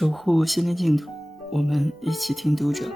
守护心灵净土，我们一起听读者。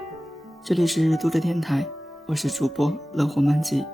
这里是读者电台，我是主播乐活漫记。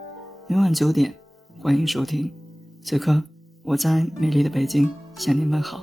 每晚九点，欢迎收听。此刻我在美丽的北京向您问好。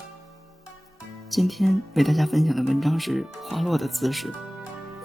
今天为大家分享的文章是《花落的姿势》，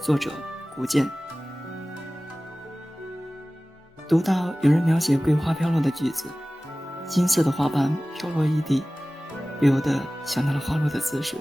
作者古剑。读到有人描写桂花飘落的句子，金色的花瓣飘落一地，不由得想到了花落的姿势。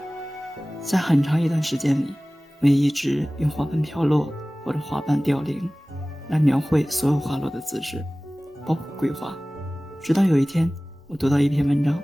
在很长一段时间里，我一直用花瓣飘落或者花瓣凋零来描绘所有花落的姿势，包括桂花。直到有一天，我读到一篇文章，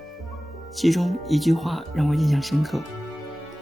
其中一句话让我印象深刻：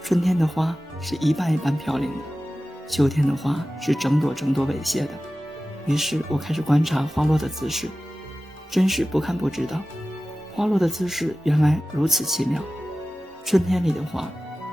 春天的花是一瓣一瓣飘零的，秋天的花是整朵整朵猥亵的。于是我开始观察花落的姿势，真是不看不知道，花落的姿势原来如此奇妙。春天里的花，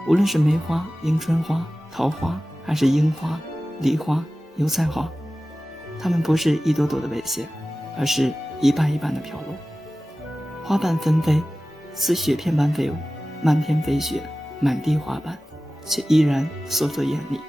无论是梅花、迎春花、桃花，还是樱花、梨花、油菜花，它们不是一朵朵的猥亵，而是一瓣一瓣的飘落。花瓣纷飞，似雪片般飞舞，漫天飞雪，满地花瓣，却依然烁烁艳丽。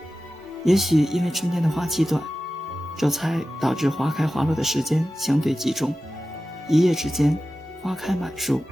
也许因为春天的花期短。这才导致花开花落的时间相对集中，一夜之间，花开满树；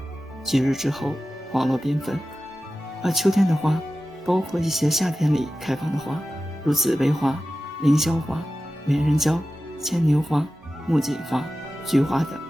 几日之后，花落缤纷。而秋天的花，包括一些夏天里开放的花，如紫薇花、凌霄花、美人蕉、牵牛花、木槿花、菊花等，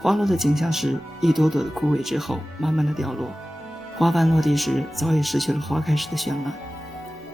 花落的景象是一朵朵的枯萎之后，慢慢的掉落，花瓣落地时早已失去了花开时的绚烂。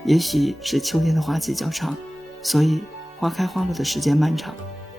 也许是秋天的花期较长，所以。花开花落的时间漫长，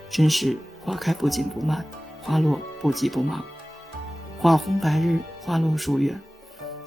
真是花开不紧不慢，花落不急不忙。花红白日，花落数月。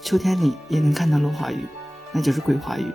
秋天里也能看到落花雨，那就是桂花雨。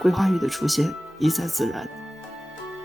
桂花雨的出现一再自然。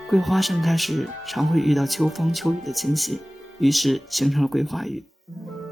桂花盛开时，常会遇到秋风秋雨的侵袭，于是形成了桂花雨。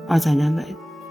二在认为，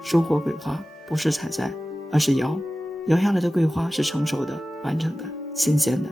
收获桂花不是采摘，而是摇，摇下来的桂花是成熟的、完整的、新鲜的。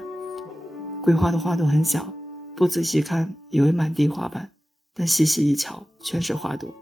桂花的花朵很小，不仔细看以为满地花瓣，但细细一瞧，全是花朵，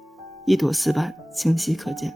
一朵丝瓣清晰可见。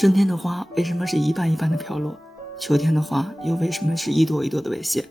春天的花为什么是一瓣一瓣的飘落？秋天的花又为什么是一朵一朵的猥亵？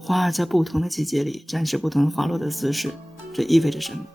花儿在不同的季节里展示不同的花落的姿势，这意味着什么？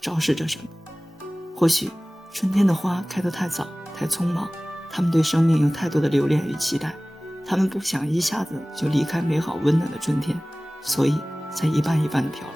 昭示着什么？或许春天的花开得太早，太匆忙，它们对生命有太多的留恋与期待。他们不想一下子就离开美好温暖的春天，所以才一瓣一瓣的飘落，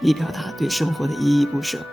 以表达对生活的依依不舍。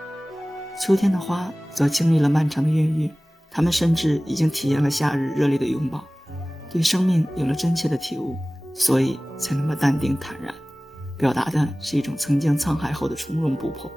秋天的花则经历了漫长的孕育，他们甚至已经体验了夏日热烈的拥抱，对生命有了真切的体悟，所以才那么淡定坦然，表达的是一种曾经沧海后的从容不迫。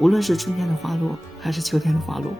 无论是春天的花落，还是秋天的花落，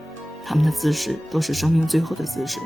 它们的姿势都是生命最后的姿势。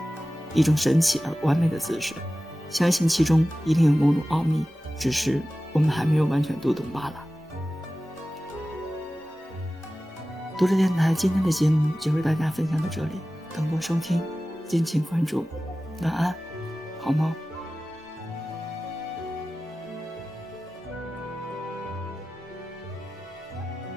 一种神奇而完美的姿势，相信其中一定有某种奥秘，只是我们还没有完全读懂罢了。读者电台今天的节目就为大家分享到这里，更多收听敬请关注。晚安，好梦。